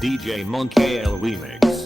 DJ Monkey L Remix.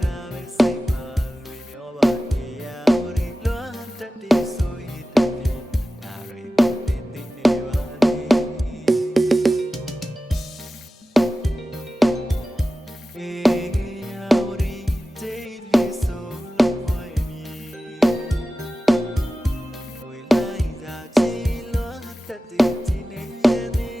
သက်တည်ကြည်နေသည်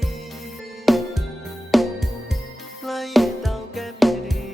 လိုင်းတောင်ကမ်းမြေတွေ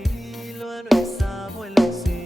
လွမ်းတွေစာဖွင့်လို့စီ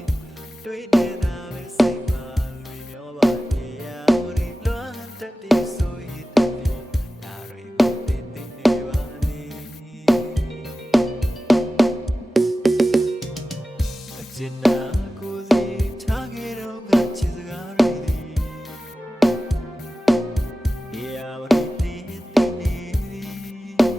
တွေ့နေတာပဲစိတ်မှာလွေမျောပါနေရဒီလွမ်းသက်တည်ဆိုရင်တည်းဒါတွေကိုတည်တည်နေပါနေအကျဉ်းနာ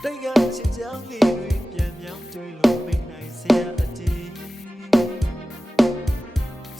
အတိတ်ကချင်းချောင်းလေးတွေပြန်မြောင်းတွေ့လို့မိနိုင်စရာအတီး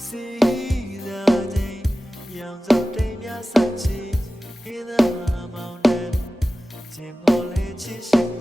စီလာခြင်းရောင်စုံတိမ်များဆက်ချီ in the mountain ချင်းပေါ်လေးချစ်ရှိ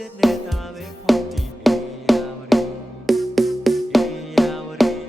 စစ်နဲ့သာပဲဖုန်တီနေရမလို့အေးရမလို့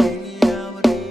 အေးရမလို့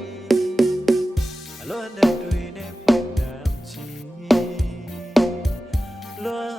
အလွန်တဲ့တွေနဲ့ပတ်တမ်းချီလွန်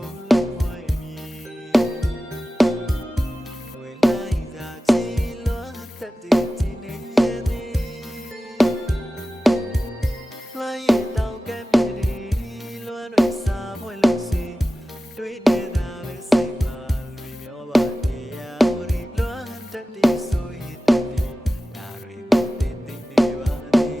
တွေးနေတာပဲစိတ်မှာလွေမျောပါနေရဝရီလွမ်းတတ်တယ်ဆိုရင်တတ်တယ်ဒါတွေကိုသိသိနေပါသည်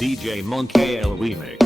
DJ Monkey L Remix.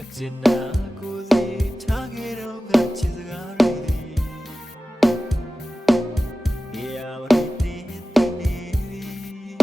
အကျဉ်းနာကိုစီထားခဲ့တော့ငါချစ်စကားတွေသည် Yeah ဝရီတင်တင်နေသည်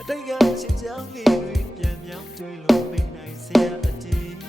အတိတ်ကချစ်ချောင်းလေးတွေပြန်ပြောင်းတွေ့လို့မိနိုင်စရာအတည်း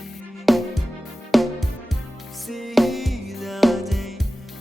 see the day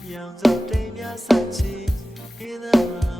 မြောင်စုံတိမ်များဆက်ချီ in the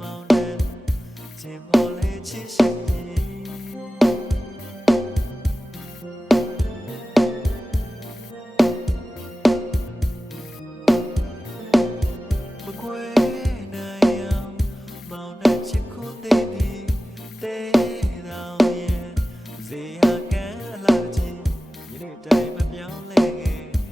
mountain ချင်းပေါ်လေးချင်းရှိနေ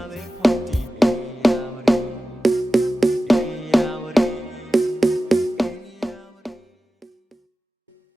Hallelujah.